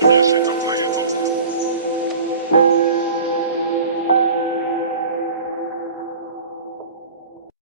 Classic.